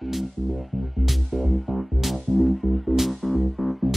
Thank you.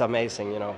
Amazing, you know.